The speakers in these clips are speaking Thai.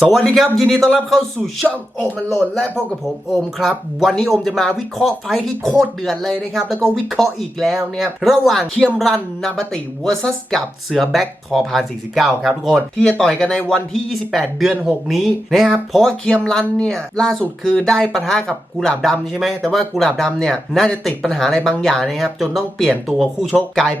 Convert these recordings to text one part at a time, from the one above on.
สวัสดีครับ ยินดีต้อนรับเข้าสู่ช่องโอมันโลนและพบกับผมโอมครับ วันนี้โอมจะมาวิเคราะห์ไฟที่โคตรเดือดเลยนะครับ แล้วก็วิเคราะห์อีกแล้วเนี่ยระหว่างเคียมรันนาบติ vs กับเสือแบ็กทอพาน 49 ครับทุกคน ที่จะต่อยกันในวันที่ 28 เดือน 6 นี้นะครับเพราะว่าเคียมรันเนี่ยล่าสุดคือได้ปะทะกับกุหลาบดำใช่ไหมแต่ว่ากุหลาบดำเนี่ยน่าจะติดปัญหาอะไรบางอย่างนะครับจนต้องเปลี่ยนตัวคู่ชกกลายเ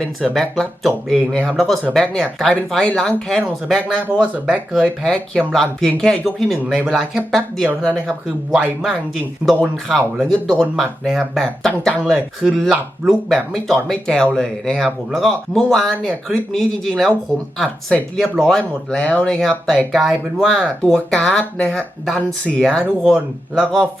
ป็นเสือแบ็กรับจบเองนะครับแล้วก็เสือแบ็กเนี่ยกลายเป็นไฟล้างแค้นของเสือแบ็กนะเพราะว่าเสือแบ็กเคยแพ้เคียมรันพียงแค่ยกที่หนึ่งในเวลาแค่แป๊บเดียวเท่านั้นนะครับ คือไวมากจริง โดนเข่าแล้วก็โดนหมัดนะครับแบบจังๆเลย คือหลับลุกแบบไม่จอดไม่แจวเลยนะครับผมแล้วก็เมื่อวานเนี่ยคลิปนี้จริง ๆ แล้วผมอัดเสร็จเรียบร้อยหมดแล้วนะครับแต่กลายเป็นว่าตัวการ์ดนะฮะดันเสียทุกคน แล้วก็ไ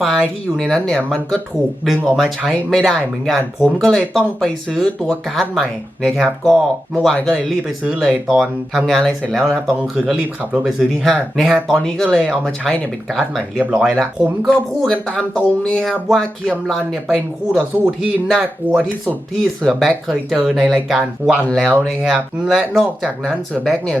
ฟล์ที่อยู่ในนั้นเนี่ยมันก็ถูกดึงออกมาใช้ไม่ได้เหมือนกัน ผมก็เลยต้องไปซื้อตัวการ์ดใหม่นะครับก็เมื่อวานก็เลยรีบไปซื้อเลยตอนทำงานอะไรเสร็จแล้วนะครับตอนกลางคืนก็รีบขับรถไปซื้อที่ห้างนะฮะตอนนี้ก็เลยเอามาใช้เนี่ยเป็นการ์ดใหม่เรียบร้อยแล้วผมก็พูดกันตามตรงนี่ครับว่าเคียมรันเนี่ยเป็นคู่ต่อสู้ที่น่ากลัวที่สุดที่เสือแบ็คเคยเจอในรายการวันแล้วนะครับและนอกจากนั้นเสือแบ็คเนี่ย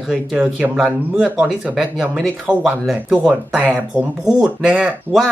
เคยเจอเคียมรันเมื่อตอนที่เสือแบ็คยังไม่ได้เข้าวันเลย ทุกคนแต่ผมพูดนะฮะว่า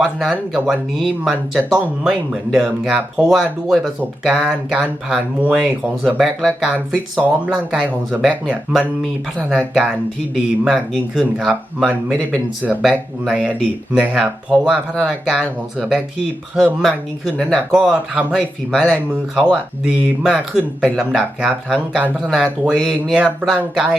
วันนั้นกับวันนี้มันจะต้องไม่เหมือนเดิมครับเพราะว่าด้วยประสบการณ์การผ่านมวยของเสือแบ็คและการฟิตซ้อมร่างกายของเสือแบ็คเนี่ยมันมีพัฒนาการที่ดีมากยิ่งขึ้นครับมันไม่ได้เป็นเสือแบ็คในอดีตนะครับเพราะว่าพัฒนาการของเสือแบ็คที่เพิ่มมากยิ่งขึ้นนั้นน่ะก็ทำให้ฝีไม้ลายมือเขาอะดีมากขึ้นเป็นลำดับครับ ทั้งการพัฒนาตัวเองเนี่ยครับร่างกาย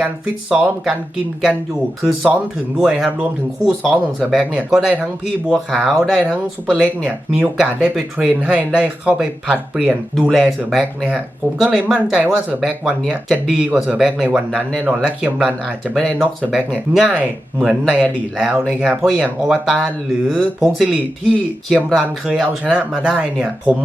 การฟิตซ้อมการกินกันอยู่ คือซ้อมถึงด้วยครับรวมถึงคู่ซ้อมของเสือแบ็คเนี่ยก็ได้ทั้งพี่บัวขาวได้ทั้งซูเปอร์เล็กเนี่ยมีโอกาสได้ไปเทรนให้ได้เข้าไปผัดเปลี่ยนดูแลเสือแบ็คนะฮะผมก็เลยมั่นใจว่าเสือแบ็ควันนี้จะดีกว่าเสือแบ็คในวันนั้นแน่นอนและเคียมรันอาจจะไม่ได้น็อกเสือแบ็คเนี่ยง่ายเหมือนมือนในอดีตแล้วนะครับเพราะอย่างอวตารหรือพงศิริที่เคียมรันเคยเอาชนะมาได้เนี่ยผม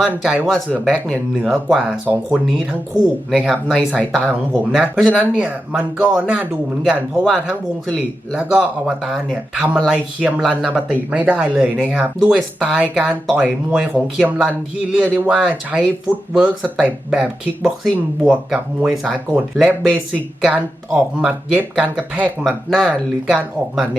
มั่นใจว่าเสือแบ็คเนี่ยเหนือกว่า 2 คนนี้ทั้งคู่นะครับในสายตาของผมนะ เพราะฉะนั้นเนี่ยมันก็น่าดูเหมือนกัน เพราะว่าทั้งพงศิริแล้วก็อวตารเนี่ยทำอะไรเคียมรันนาปติไม่ได้เลยนะครับด้วยสไตล์การต่อยมวยของเคียมรันที่เรียกได้ว่าใช้ฟุตเวิร์กสเต็ปแบบคิกบ็อกซิ่งบวกกับมวยสากล และเบสิกการออกหมัดเย็บการกระแทกหมัดหน้าหรือการอออกหมัดเ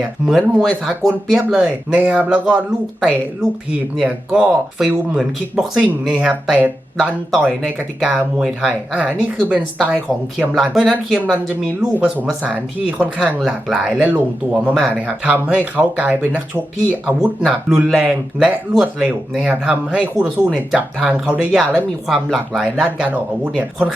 นี่ยเหมือนมวยสากลเปียบเลยนะครับแล้วก็ลูกเตะลูกถีบเนี่ยก็ฟิลเหมือนคิกบ็อกซิ่งนะครับแต่ ดันต่อยในกติกามวยไทย อ่า นี่คือเป็นสไตล์ของเคียมรัน เพราะฉะนั้นเคียมรันจะมีลูกผสมผสานที่ค่อนข้างหลากหลายและลงตัวมาก ๆ นะครับทำให้เขากลายเป็นนักชกที่อาวุธหนัก รุนแรงและรวดเร็วนะครับทำให้คู่ต่อสู้เนี่ยจับทางเขาได้ยากและมีความหลากหลายด้านการออกอาวุธเนี่ยค่อน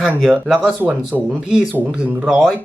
ข้างเยอะ แล้วก็ส่วนสูงที่สูงถึง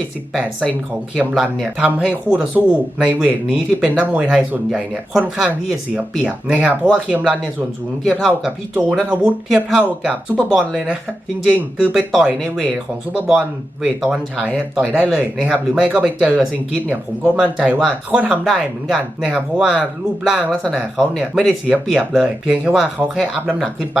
178 เซนของเคียมรันเนี่ยทำให้คู่ต่อสู้ในเวทนี้ที่เป็นนักมวยไทยส่วนใหญ่เนี่ยค่อนข้างที่จะเสียเปรียบนะครับ เพราะว่าเคียมรันเนี่ยส่วนสูงเทียบเท่ากับพี่โจนัทวุฒิเทียบเท่ากับซูเปอร์บอลเลยนะ จริง ๆ คือไปต่อยในเวทของซูเปอร์บอลเวทตะวันฉายเนี่ยต่อยได้เลยนะครับหรือไม่ก็ไปเจอซิงกิสเนี่ยผมก็มั่นใจว่าเขาก็ทำได้เหมือนกันนะครับเพราะว่ารูปร่างลักษณะเขาเนี่ยไม่ได้เสียเปรียบเลย เพียงแค่ว่าเขาแค่อัพน้ำหนักขึ้นไป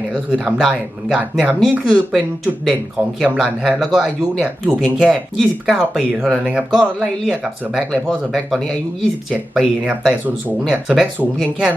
เนี่ยก็คือทำได้เหมือนกันนะครับนี่คือเป็นจุดเด่นของเคียมรันฮะแล้วก็อายุเนี่ยอยู่เพียงแค่ 29 ปีเท่านั้นนะครับก็ไล่เลี่ยกับเสือแบ็กเลยเพราะว่าเสือแบ็กตอนนี้อายุ 27 ปีนะครับแต่ส่วนสูงเนี่ยเสือแบ็กสูงเพียงแค่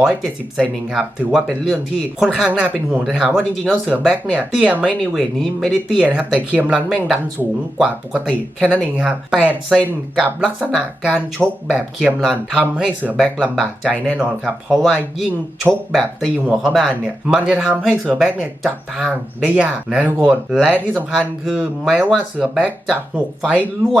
170 เซนเองครับถือว่าเป็นเรื่องที่ค่อนข้างน่าเป็นห่วงแต่ถามว่าจริงๆแล้วเสือแบ็กเนี่ยเตี้ยไหมในเวทนี้ไม่ได้เตี้ยนะครับแต่เคียมรันแม่งดันสูงกว่าปกติแค่นั้นเองครับ8เซนกับลักษณะการชกแบบเคียมรันทำให้เสือแบ็กลำบากใจแน่นอนครับเพราะว่ายิ่งชกแบบตีหัวเข้าบ้านเนี่ยมันจะทำให้เสือแบ็กเนี่ยจับทางได้ยากนะทุกคน และที่สำคัญคือแม้ว่าเสือแบ็กจะหกไฟต์ลว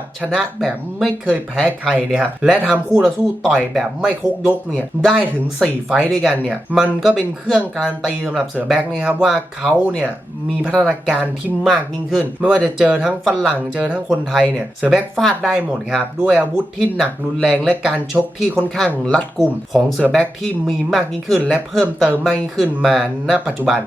ดชนะแบบไม่เคยแพ้ใครเนี่ยครับและทำคู่ต่อสู้ต่อยแบบไม่คกยกเนี่ยได้ถึง 4 ไฟต์ด้วยกันเนี่ยมันก็เป็นเครื่องการตีสำหรับเสือแบ็กนะครับว่าเขาเนี่ยมีพัฒนาการที่มากยิ่งขึ้น ไม่ว่าจะเจอทั้งฝรั่งเจอทั้งคนไทยเนี่ยเสือแบ็กฟาดได้หมดครับ ด้วยอาวุธที่หนักรุนแรง และการชกที่ค่อนข้างรัดกุมของเสือแบ็กที่มีมากยิ่งขึ้น และเพิ่มเติมมากยิ่งขึ้นมาณปัจจุบัน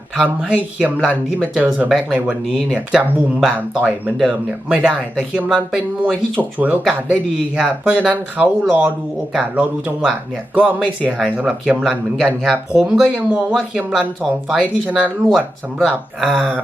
ทำให้เคียมรันที่มาเจอเสือแบ็กในวันนี้เนี่ยจะบุมบามต่อยเหมือนเดิมเนี่ยไม่ได้ แต่เคียมรันเป็นมวยที่ฉกฉวยโอกาสได้ดีครับเพราะฉะนั้นเขารอดูโอกาสรอดูจังหวะเนี่ยก็ไม่เสียหายสำหรับเคียมรันเหมือนกันครับผมก็ยังมองว่าเคียมรันสองไฟท์ที่ชนะรวดสำหรับ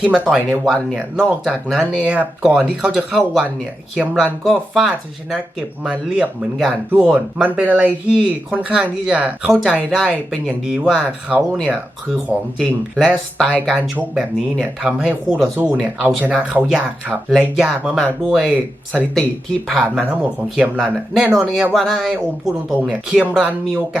ที่มาต่อยในวันเนี่ยนอกจากนั้นเนี่ยครับก่อนที่เขาจะเข้าวันเนี่ยเคียมรันก็ฟาดชัยชนะเก็บมาเรียบเหมือนกันทุกคนมันเป็นอะไรที่ค่อนข้างที่จะเข้าใจได้เป็นอย่างดีว่าเขาเนี่ยคือของจริง และสไตล์การชกแบบนี้เนี่ยทำให้คู่ต่อสู้เนี่ยเอาชนะเขายากครับ และยากมากๆด้วยสถิติที่ผ่านมาทั้งหมดของเคียมรันอะแน่นอนนะครับว่าถ้าให้โอมพูดตรงๆเนี่ยเคียมรันมีโอก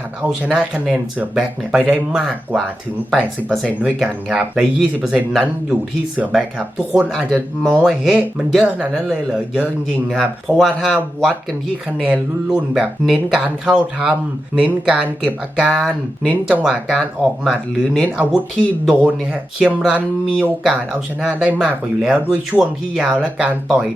าสเอาชนะคะแนนเสือแบ็กเนี่ยไปได้มากกว่าถึง 80%ด้วยกันครับและ20%นั้นอยู่ที่เสือแบ็กครับ ทุกคนอาจจะมองว่าเฮ้มันเยอะขนาดนั้นเลยเหรอเยอะจริงๆครับ เพราะว่าถ้าวัดกันที่คะแนนรุ่นๆ แบบเน้นการเข้าทำเน้นการเก็บอาการ เน้นจังหวะการออกหมัด หรือเน้นอาวุธที่โดนเนี่ยฮะเคียมรันมีโอกาสเอาชนะได้มากกว่าอยู่แล้ว ด้วยช่วงที่ยาวและการต่อย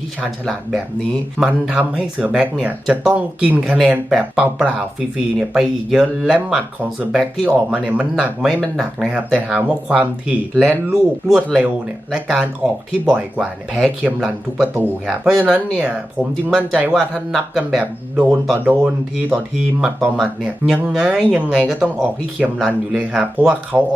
ที่ชาญฉลาดแบบนี้ มันทำให้เสือแบ็กเนี่ยจะต้องกินคะแนนแบบเปล่าๆฟรีๆเนี่ยไปอีกเยอะและหมัดของเสือแบ็กที่ออกมาเนี่ยมันหนักไหมมันหนักนะครับแต่ถามว่าความถี่และลูกรวดเร็วเนี่ยและการออกที่บ่อยกว่าเนี่ยแพ้เคียมรันทุกประตูครับเพราะฉะนั้นเนี่ยผมจึงมั่นใจว่าถ้านับกันแบบโดนต่อโดนทีต่อทีหมัดต่อหมัดเนี่ยยังไงยังไงก็ต้องออกที่เคียมรันอยู่เลยครับเพราะว่าเขาอ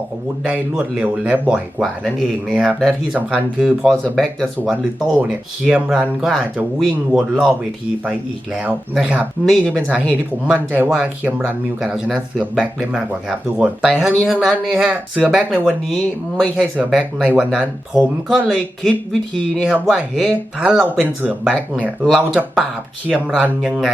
อกอาวุธได้รวดเร็วและบ่อยกว่านั่นเองนะครับและที่สำคัญคือพอเสือแบ็กจะสวนหรือโต้เนี่ยเคียมรันก็อาจจะวิ่งวนรอบเวทีไปอีกแล้วนะครับนี่จึงเป็นสาเหตุที่ผมมั่นใจว่าเคียมรันมีโอกาสเอาชนะเสือแบ็กได้มากกว่าครับทุกคน แต่ทั้งนี้ทั้งนั้นเนี่ยฮะเสือแบ็กในวันนี้ไม่ใช่เสือแบ็กในวันนั้น ผมก็เลยคิดวิธีนี้ครับว่าเฮ้ถ้าเราเป็นเสือแบ็กเนี่ยเราจะปราบเคียมรันยังไง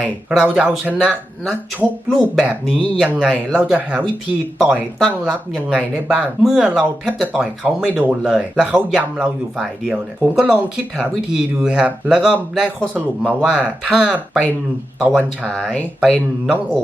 เราจะเอาชนะนักชกรูปแบบนี้ยังไง เราจะหาวิธีต่อยตั้งรับยังไงได้บ้าง เมื่อเราแทบจะต่อยเขาไม่โดนเลย แล้วเขายำเราอยู่ฝ่ายเดียวเนี่ยผมก็ลองคิดหาวิธีดูครับ แล้วก็ได้ข้อสรุปมาว่าถ้าเป็นตะวันฉาย เป็นน้องโอ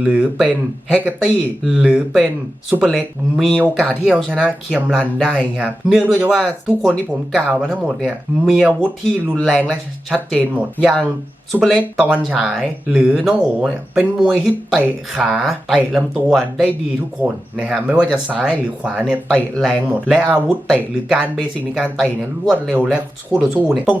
หรือเป็นแฮกเกอร์ตี้หรือเป็นซูเปอร์เล็กมีโอกาสที่เอาชนะเคียมรันได้ครับ เนื่องด้วยจะว่าทุกคนที่ผมกล่าวมาทั้งหมดเนี่ยมีอาวุธที่รุนแรงและชัดเจนหมด อย่าง ซูเปอร์เล็กตะวันฉาย หรือน้องโอเนี่ยเป็นมวยที่เตะขาเตะลำตัวได้ดีทุกคนนะฮะไม่ว่าจะซ้ายหรือขวาเนี่ยเตะแรงหมด และอาวุธเตะหรือการเบสิกในการเตะเนี่ยรวดเร็วและคู่ต่อสู้เนี่ยป้อง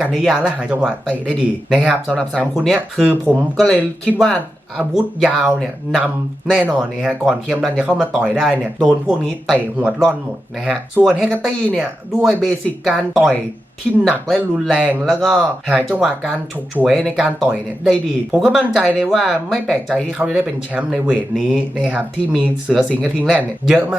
กันได้ยากและหาจังหวะเตะได้ดีนะครับสำหรับสามคนเนี้ยคือผมก็เลยคิดว่าอาวุธยาวเนี่ยนำแน่นอนนะฮะก่อนเคียมรันจะเข้ามาต่อยได้เนี่ยโดนพวกนี้เตะหัวร่อนหมดนะฮะส่วนเฮกเตี้เนี่ยด้วยเบสิกการต่อย ที่หนักและรุนแรง แล้วก็หาจังหวะการฉกฉวยในการต่อยเนี่ยได้ดี ผมก็มั่นใจเลยว่าไม่แปลกใจที่เขาจะได้เป็นแชมป์ในเวทนี้นะครับที่มีเสือสิงห์กระทิงแรดเนี่ยเยอะม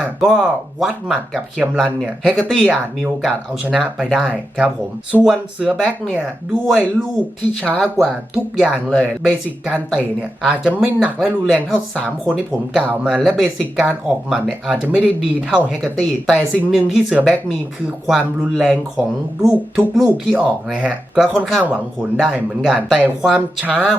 ากก็วัดหมัดกับเคียมรันเนี่ยเฮกเกอร์ตี้อาจมีโอกาสเอาชนะไปได้ครับผม ส่วนเสือแบ็กเนี่ยด้วยลูกที่ช้ากว่าทุกอย่างเลยเบสิกการเตะเนี่ยอาจจะไม่หนักและรุนแรงเท่า 3 คนที่ผมกล่าวมา และเบสิกการออกหมัดเนี่ยอาจจะไม่ได้ดีเท่าเฮกเกอร์ตี้แต่สิ่งหนึ่งที่เสือแบ็กมีคือความรุนแรงของลูกทุกลูกที่ออกนะฮะก็ค่อนข้างหวังผลได้เหมือนกัน แต่ความช้า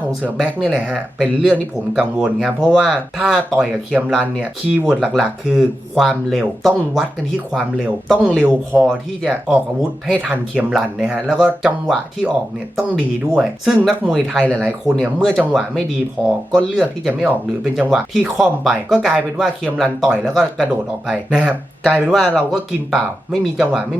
ของเสือแบ็กนี่แหละฮะเป็นเรื่องที่ผมกังวลครับเพราะว่าถ้าต่อยกับเคียมรันเนี่ยคีย์เวิร์ดหลักๆ คือความเร็วต้องวัดกันที่ความเร็ว ต้องเร็วพอที่จะออกอาวุธให้ทันเคียมรันนะฮะแล้วก็จังหวะที่ออกเนี่ยต้องดีด้วย ซึ่งนักมวยไทยหลาย ๆ คนเนี่ยเมื่อจังหวะไม่ดีพอก็เลือกที่จะไม่ออกหรือเป็นจังหวะที่ค่อมไป ก็กลายเป็นว่าเคียมรันต่อยแล้วก็กระโดดออกไปนะครับกลายเป็นว่าเราก็กินเปล่า ไม่มีจังหวะไม่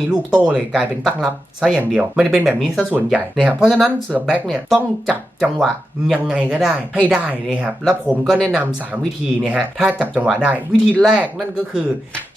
มีลูกโต้เลยกลายเป็นตั้งรับ ซะอย่างเดียวไม่ได้เป็นแบบนี้ซะส่วนใหญ่นะครับเพราะฉะนั้นเสือแบ็กเนี่ยต้องจับจังหวะยังไงก็ได้ให้ได้นะครับแล้วผมก็แนะนำสามวิธีเนี่ยฮะถ้าจับจังหวะได้ วิธีแรกนั่นก็คือ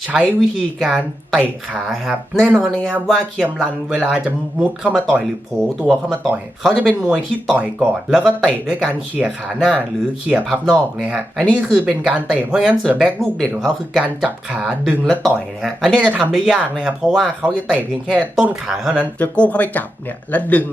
ใช้วิธีการเตะขาครับแน่นอนนะครับว่าเคียมรันเวลาจะมุดเข้ามาต่อยหรือโผตัวเข้ามาต่อย เขาจะเป็นมวยที่ต่อยก่อน แล้วก็เตะด้วยการเขี่ยขาหน้าหรือเขี่ยพับนอกนะฮะอันนี้ก็คือเป็นการเตะเพราะงั้นเสือแบ็กลูกเด็ดของเขาคือการจับขาดึงและต่อยนะฮะอันนี้จะทำได้ยากนะครับเพราะว่าเขาจะเตะเพียงแค่ต้นขาเท่านั้นจะก้เข้าไปจับเนี่ยแล้วดึง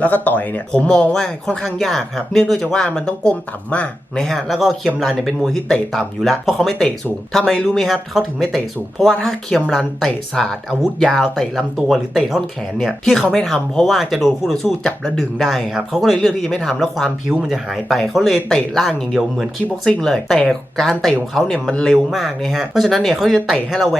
แล้วก็ต่อยเนี่ยผมมองว่าค่อนข้างยากครับ เนื่องด้วยจากว่ามันต้องก้มต่ำมากนะฮะแล้วก็เคียมรันเนี่ยเป็นมวยที่เตะต่ำอยู่แล้วเพราะเขาไม่เตะสูงทำไมรู้ไหมครับเขาถึงไม่เตะสูง เพราะว่าถ้าเคียมรันเตะศาสตร์อาวุธยาวเตะลำตัวหรือเตะท่อนแขนเนี่ยที่เขาไม่ทำเพราะว่าจะโดนคู่ต่อสู้จับและดึงได้ครับเขาก็เลยเลือกที่จะไม่ทำแล้วความพิ้วมันจะหายไปเขาเลยเตะล่างอย่างเดียวเหมือนคีบ็อกซิ่งเลย แต่การเตะของเขาเนี่ยมันเร็วมากนะฮะเพราะฉะนั้นเนี่ยเขาจะเตะให้ระแว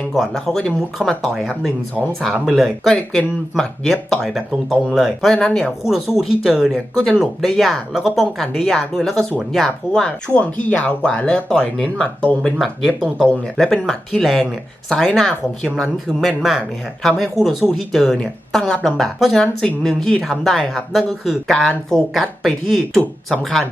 งก่อนแล้วเขาก็จะมุดเข้ามาต่อยครับ1 2 3ไปเลย ก็เป็นหมัดเย็บต่อยแบบตรงๆเลยเพราะฉะนั้นเนี่ยคู่ต่อสู้ที่เจอเนี่ยก็จะหลบได้ยากแล้วก็ป้องกันได้ยากด้วยแล้วก็สวนยากเพราะว่าช่วงที่ยาวกว่าแล้วต่อยเน้นหมัดตรงเป็นหมัดเย็บตรงๆเนี่ยและเป็นหมัดที่แรงเนี่ยซ้ายหน้าของเคียมรันคือแม่นมากเนี่ยฮะทำให้คู่ต่อสู้ที่เจอเนี่ยตั้งรับลำบากเพราะฉะนั้นสิ่งหนึ่งที่ทำได้ครับ นั่นก็คือการโฟกัสไปที่จุดสำคัญ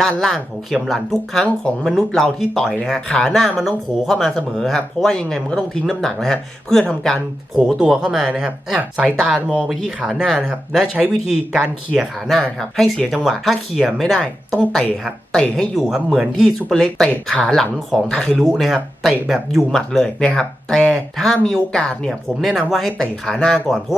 ด้านล่างของเคียมรันทุกครั้งของมนุษย์เราที่ต่อยนะฮะขาหน้ามันต้องโผล่เข้ามาเสมอครับเพราะว่ายังไงมันก็ต้องทิ้งน้ำหนักนะฮะเพื่อทำการโผล่ตัวเข้ามานะครับอะสายตามองไปที่ขาหน้านะครับและใช้วิธีการเขี่ยขาหน้าครับให้เสียจังหวะถ้าเขี่ยไม่ได้ต้องเตะครับเตะให้อยู่ครับเหมือนที่ซูเปอร์เล็กเตะขาหลังของทาเครุนะครับเตะแบบอยู่หมัดเลยนะครับแต่ถ้ามีโอกาสเนี่ยผมแนะนำว่าให้เตะขาหน้าก่อน เพราะ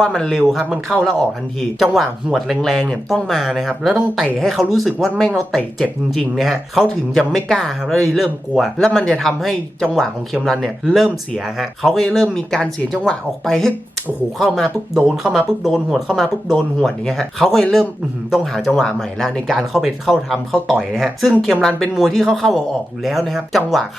ว่ามันเร็วครับมันเข้าแล้วออกทันที จังหวะหวดแรงๆเนี่ยต้องมานะครับแล้วต้องเตะให้เขารู้สึกว่าแม่งเราเตะเจ็บจริงๆนะฮะเขาถึงจะไม่กล้าครับแล้วเลยเริ่มกลัว แล้วมันจะทำให้จังหวะของเคียมรันเนี่ยเริ่มเสียฮะเขาก็จะเริ่มมีการเสียจังหวะออกไปให้โอ้โหเข้ามาปุ๊บโดนเข้ามาปุ๊บโดนหวดเข้ามาปุ๊บโดนหวดอย่างเงี้ยฮะเขาก็เลยเริ่มต้องหาจังหวะใหม่ละในการเข้าไปเข้าทำเข้าต่อยนะฮะซึ่งเคียมรันเป็นมวยที่เข้าเข้าออกออกอยู่แล้วนะครับจังหวะเ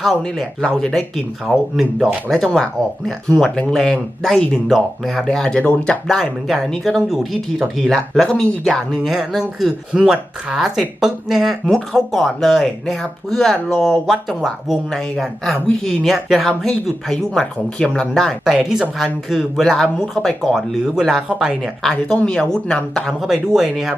ข้านี่แหละ เราจะได้กินเขาหนึ่งดอก และจังหวะออกเนี่ยหวดแรงๆได้อีกหนึ่งดอกนะครับแต่อาจจะโดนจับได้เหมือนกันอันนี้ก็ต้องอยู่ที่ทีต่อทีละแล้วก็มีอีกอย่างหนึ่งฮะนั่นคือหวดขาเสร็จปุ๊บนะฮะมุดเข้ากอดเลยนะครับเพื่อรอวัดจังหวะวงในกันอ่าวิธีนี้จะทำให้หยุดพายุหมัดของเคียมรันได้ แต่ที่สำคัญคือเวลามุดเข้าไปก่อน หรือเวลาเข้าไปเนี่ยอาจจะต้องมีอาวุธนำตามเข้าไปด้วยนะครับ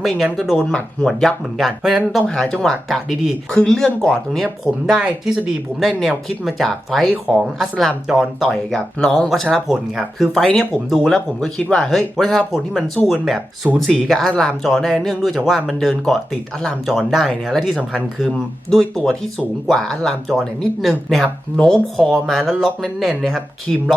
ไม่งั้นก็โดนหมัดหวดยับเหมือนกันเพราะฉะนั้นต้องหาจังหวะกะดีๆ คือเรื่องก่อนตรงนี้ผมได้ทฤษฎีผมได้แนวคิดมาจากไฟของอัสลามจอนต่อยกับ น้องวัชรพลครับคือไฟเนี่ยผมดูแล้วผมก็คิดว่าเฮ้ยวัชรพลที่มันสู้กันแบบศูนย์สีกับอัสลามจอนได้เนื่องด้วยจากว่ามันเดินเกาะติดอัสลามจอนได้นะและทีที่สำคัญคือด้วยตัวที่สูงกว่าอัสลามจอนเนี่ยนิดนึงนะครับโน้มคอมาแล้วล็อกแน่นๆนะครับคีมล็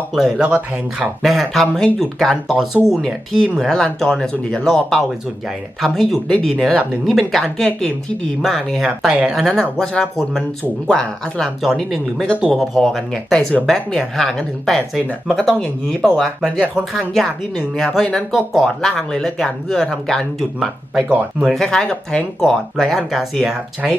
อกเลยแล้วก็แทงเข่านะฮะทำให้หยุดการต่อสู้เนี่ยที่เหมือนอัสลามจอนเนี่ยส่วนใหญ่จะล่อเป้าเป็นส่วนใหญ่เนี่ยทำให้หยุดได้ดีในระดับหนึ่งนี่เป็นการแก้เกมที่ดีมากนะครับแต่อันนั้นอะวัชรพลมันสูงกว่าอัสลามจอนนิดนึงหรือไม่ก็ตัวพอๆกันไงแต่เสือแบ็กเนี่ยห่างกันถึง8เซนอะมันก็ต้องอย่างนี้เปล่าวะมันจะค่อนข้างยากนิดนึงนะครับเพราะฉะนั้นก็กอดล่างเลยแล้วกันเพื่อทำการหยุดหมัดไปก่อนเหมือนคล้ายๆ กับแทงกอดไรอันกาเซียครับใช้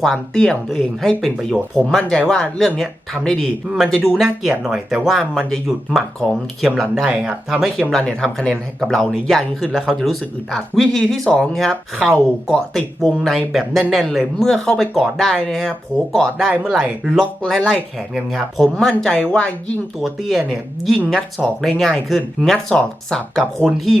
ความเตี้ยของตัวเองให้เป็นประโยชน์ ผมมั่นใจว่าเรื่องนี้ทำได้ดี มันจะดูน่าเกลียดหน่อย แต่ว่ามันจะหยุดหมัดของเคียมรันได้ครับทำให้เคียมรันเนี่ยทำคะแนนกับเราเนี่ยยากยิ่งขึ้นแล้วเขาจะรู้สึกอึดอัด วิธีที่สองครับเข่าเกาะติดวงในแบบแน่น ๆ เลย เมื่อเข้าไปกอดได้นะฮะโผกอดได้เมื่อไหร่ล็อกและไล่แขนกันครับผมมั่นใจว่ายิ่งตัวเตี้ยเนี่ยยิ่งงัดศอกได้ง่ายขึ้น งัดศอกสับกับคนที่อ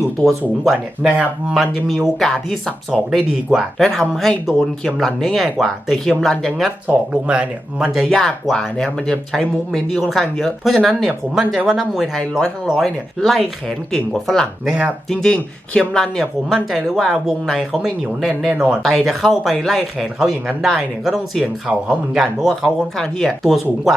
ยู่ตัวสูงกว่าเนี่ยนะครับมันจะมีโอกาสที่สับศอกได้ดีกว่า และทำให้โดนเคียมรันได้ง่ายกว่า แต่เคียมรันจะงัดศอกลงมาเนี่ยมันจะยากกว่านะครับมันจะใช้มูฟเมนที่ค่อนข้างเยอะเพราะฉะนั้นเนี่ยผมมั่นใจว่านักมวยไทยร้อยทั้งร้อยเนี่ยไล่แขนเก่งกว่าฝรั่งนะครับจริง ๆ เคียมรันเนี่ยผมมั่นใจเลยว่าวงในเขาไม่เหนียวแน่นแน่นอนแต่จะเข้าไปไล่แขนเขาอย่างนั้นได้เนี่ยก็ต้องเสี่ยงเข่าเขาเหมือนกันเพราะว่าเขาค่อนข้างที่จะตัวสูงกว่า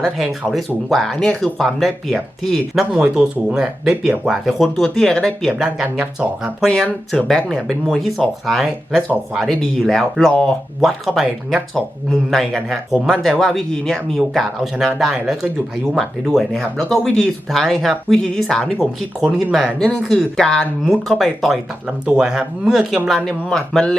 และแทงเข่าได้สูงกว่า อันนี้คือความได้เปรียบที่นักมวยตัวสูงอะได้เปรียบกว่า แต่คนตัวเตี้ยก็ได้เปรียบด้านการงัดศอกครับเพราะฉะนั้นเสือแบ็กเนี่ยเป็นมวยที่ศอกซ้าย และศอกขวาได้ดีอยู่แล้ว รอวัดเข้าไปงัดศอกมุมในกันฮะผมมั่นใจว่าวิธีนี้มีโอกาสเอาชนะได้ แล้วก็หยุดพายุหมัดได้ด้วยนะครับแล้วก็วิธีสุดท้ายครับวิธีที่สามที่ผมคิดค้นขึ้นมานั่นก็คือการมุดเข้าไปต่อยตัดลำตัวครับเมื่อเคียมรันเนี่ยหมัดมันเ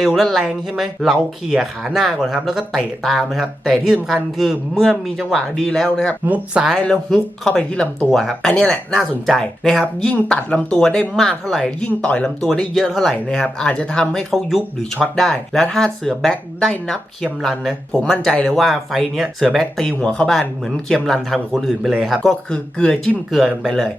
ร็วและแรงใช่ไหมเราเขี่ยขาหน้าก่อนครับแล้วก็เตะตามนะครับแต่ที่สำคัญคือเมื่อมีจังหวะดีแล้วนะครับมุดซ้ายแล้วฮุกเข้าไปที่ลำตัวครับอันนี้แหละน่าสนใจนะครับยิ่งตัดลำตัวได้มากเท่าไหร่ ยิ่งต่อยลำตัวได้เยอะเท่าไหร่นะครับอาจจะทำให้เขายุบหรือช็อตได้ แล้วถ้าเสือแบ็กได้นับเคียมรันนะผมมั่นใจเลยว่าไฟเนี้ยเสือแบ็กตีหัวเข้าบ้านเหมือนเคียมรันทำกับคนอื่นไปเลยครับก็คือเกลือจิ้มเกลือกันไปเลย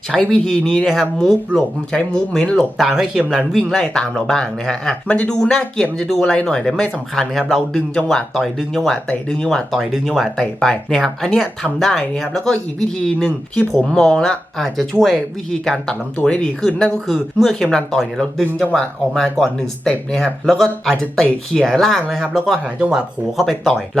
ใช้วิธีนี้นะครับมูฟหลบใช้มูฟเมนต์หลบตามให้เคียมรันวิ่งไล่ตามเราบ้างนะฮะอะมันจะดูน่าเกลียดมันจะดูอะไรหน่อยแต่ไม่สำคัญนะครับเราดึงจังหวะต่อยดึงจังหวะเตะดึงจังหวะต่อยดึงจังหวะเตะไปนะครับอันเนี้ยทำได้นะครับแล้วก็อีกวิธีหนึ่งที่ผมมองแล้วอาจจะช่วยวิธีการตัดลำตัวได้ดีขึ้น นั่นก็คือเมื่อเคียมรันต่อยเนี่ยเราดึงจังหวะออกมาก่อน1สเต็ปนะครับแล้วก็อาจจะเตะเขี่ยล่างนะครับแล้วก็หาจังหวะโผล่เข้าไปต่อยล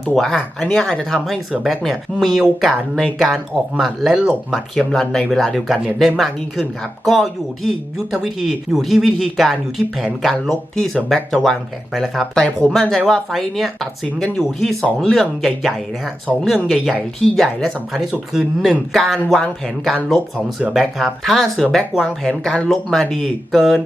ำตัวอะอันนี้อาจจะทำให้เสือแบ็กเนี่ยมีโอกาสในการออกหมัดและหลบหมัดเคียมรันในเวลาเดียวกันเนี่ยได้มากยิ่งขึ้นครับก็อยู่ที่ยุทธวิธีอยู่ที่วิธีการอยู่ที่แผนการลบที่เสือแบ็กจะวางแผนไปแล้วครับแต่ผมมั่นใจว่าไฟท์เนี้ยตัดสินกันอยู่ที่ 2 เรื่องใหญ่ๆนะฮะสองเรื่องใหญ่ ๆ ที่ใหญ่และสำคัญที่สุดคือ 1. การวางแผนการลบของเสือแบ็กครับถ้าเสือแบ็กวางแผนการลบมาดีเกิน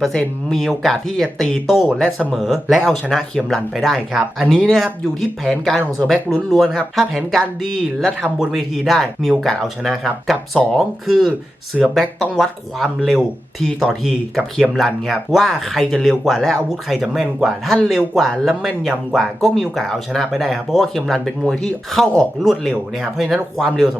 80%มีโอกาสที่จะตีโต้และเสมอ และเอาชนะเคียมรันไปได้ครับอันนี้นะครับอยู่ที่แผนการของเซอร์แบ็กล้วนๆครับถ้าแผนการดีและทำบนเวทีได้มีโอกาสเอาชนะครับกับ 2 คือเสือแบ็กต้องวัดความเร็วทีต่อทีกับเคียมรันครับว่าใครจะเร็วกว่าและอาวุธใครจะแม่นกว่า ถ้าเร็วกว่าและแม่นยำกว่า ก็มีโอกาสเอาชนะไปได้ครับเพราะว่าเคียมรันเป็นมวยที่เข้าออกรวดเร็วนะครับเพราะฉะนั้นความเร็วส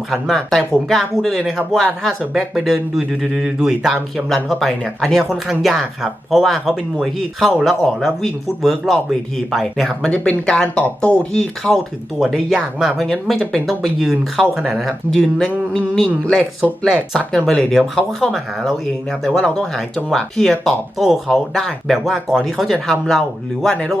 ำคัญมาก แต่ผมกล้าพูดได้เลยนะครับว่าถ้าเสือแบ็กไปเดินดุยดุยดุยดุยดุยตามเคียมรันเข้าไปเนี่ยอันนี้ค่อนข้างยากครับเพราะว่าเขาเป็นมวยที่เข้าแล้วออกแล้ววิ่งฟุตเวิร์กรอบเวทีไปนะครับมันจะเป็นการตอบโต้ที่เข้าถึงตัวได้ยากมากเพราะงั้นไม่จำเป็นต้องไปยืนเข้าขนาดนั้นครับยืนนั่งนิ่งๆแลกซดแลกซัดกันไปเลยเดี๋ยวเขาก็เข้ามาหาเราเองนะครับแต่ว่าาเราต้องหาจังหวะที่จะตอบโต้เขาได้ แบบว่าก่อนที่เขาจะทำเรา หรือว่าในระห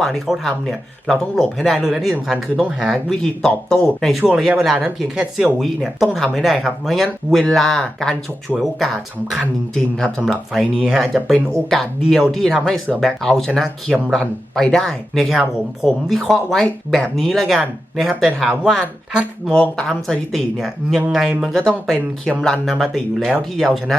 ว่างที่เขาทำเนี่ยเราต้องหลบให้ได้เลยและที่สำคัญคือต้องหาวิธีตอบโต้ในช่วงระยะเวลานั้นเพียงแค่เสี้ยววิเนี่ยต้องทำให้ได้ครับเพราะงั้นเวลาการฉกฉวยโอกาสสำคัญจริงๆครับสำหรับไฟนี้ฮะจะเป็นโอกาสเดียวที่ทำให้เสือแบ็คเอาชนะเคียมรันไปได้นะครับผมผมวิเคราะห์ไว้แบบนี้ละกันนะครับแต่ถามว่าถ้ามองตามสถิติเนี่ยยังไงมันก็ต้องเป็นเคียมรันนามาติอยู่แล้วที่เอาชนะ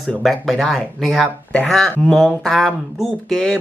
เสือแบ็คไปได้นะครับแต่ถ้ามองตามรูปเกม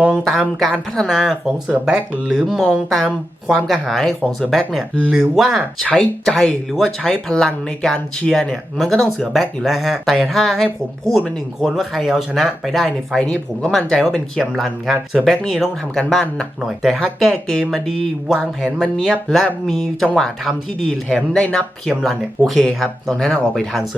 มองตามการพัฒนาของเสือแบ็กหรือมองตามความกระหายของเสือแบ็กเนี่ยหรือว่าใช้ใจหรือว่าใช้พลังในการเชียร์เนี่ยมันก็ต้องเสือแบ็กอยู่แล้วฮะแต่ถ้าให้ผมพูดเป็นหนึ่งคนว่าใครเอาชนะไปได้ในไฟล์นี้ผมก็มั่นใจว่าเป็นเคียมรันครับเสือแบ็กนี่ต้องทำการบ้านหนักหน่อย แต่ถ้าแก้เกมมาดีวางแผนมันเนี้ยบ และมีจังหวะทำที่ดีแถมได้นับเคียมรันเนี่ยโอเคครับตอนนั้นเอาอกไปทางเสื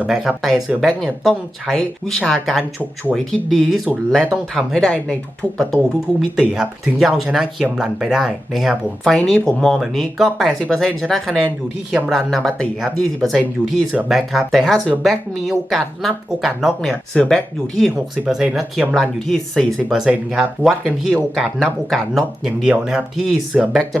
อแบ็กครับแต่เสือแบ็กเนี่ยต้องใช้วิชาการฉกฉวยที่ดีที่สุด และต้องทำให้ได้ในทุก ๆประตูทุกๆมิติครับ ถึงจะเอาชนะเคียมรันไปได้นะครับผม ไฟนี้ผมมองแบบนี้ก็ 80%ชนะคะแนนอยู่ที่เคียมรันนาบติครับ 20%อยู่ที่เสือแบ็กครับ แต่ถ้าเสือแบ็กมีโอกาสนับโอกาสน็อกเนี่ย เสือแบ็กอยู่ที่ 60%และเคียมรันอยู่ที่ 40%ครับ วัดกันที่โอกาสนับโอกาสน็อกอย่างเดียวนะครับ ที่เสือแบ็กจะ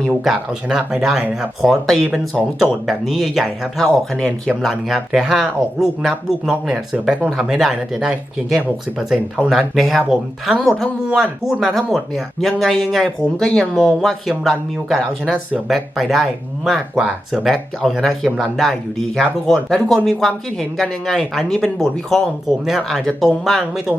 มีโอกาสเอาชนะไปได้นะครับ ขอตีเป็น 2 โจทย์แบบนี้ใหญ่ๆครับ ถ้าออกคะแนนเคียมรันครับ แต่ถ้าออกลูกนับลูกน็อกเนี่ย เสือแบ็กต้องทำให้ได้นะ จะได้เพียงแค่ 60%เท่านั้นนะครับผม ทั้งหมดทั้งมวลพูดมาทั้งหมดเนี่ยยังไงยังไงผมก็ยังมองว่าเคียมรันมีโอกาสเอาชนะเสือแบ็กไปได้มากกว่าเสือแบ็กเอาชนะเคียมรันได้อยู่ดีครับทุกคนและทุกคนมีความคิดเห็นกันยังไง อันนี้เป็นบทวิเคราะห์ของผมนะครับอาจจะตรงบ้างไม่ตรง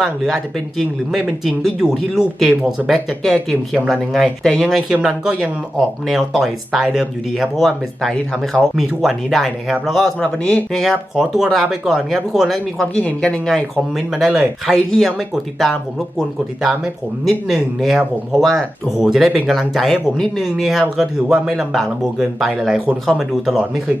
บ้าง หรืออาจจะเป็นจริง หรือไม่เป็นจริงก็อยู่ที่รูปเกมของเสือแบ็กจะแก้เกมเคียมรันยังไง แต่ยังไงเคียมรันก็ยังออกแนวต่อยสไตล์เดิมอยู่ดีครับเพราะว่าเป็นสไตล์ที่ทำให้เขามีทุกวันนี้ได้นะครับแล้วก็สำหรับวันนี้นะครับขอตัวลาไปก่อนครับทุกคนและมีความคิดเห็นกันยังไงคอมเมนต์มาได้เลย ใครที่ยังไม่กดติดตามผมรบกวนกดติดตามให้ผมนิดหนึ่งนะครับผมเพราะว่าโอ้โหจะได้เป็นกำลังใจให้ผมนิดนึงนะครับก็ถือว่าไม่ลำบากลำบนเกินไปหลายๆ คนเข้ามาดูตลอดไม่เคย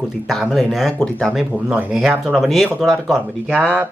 กดติดตามมาเลยนะ กดติดตามให้ผมหน่อยนะครับสำหรับวันนี้ขอตัวลาไปก่อนสวัสดีครับ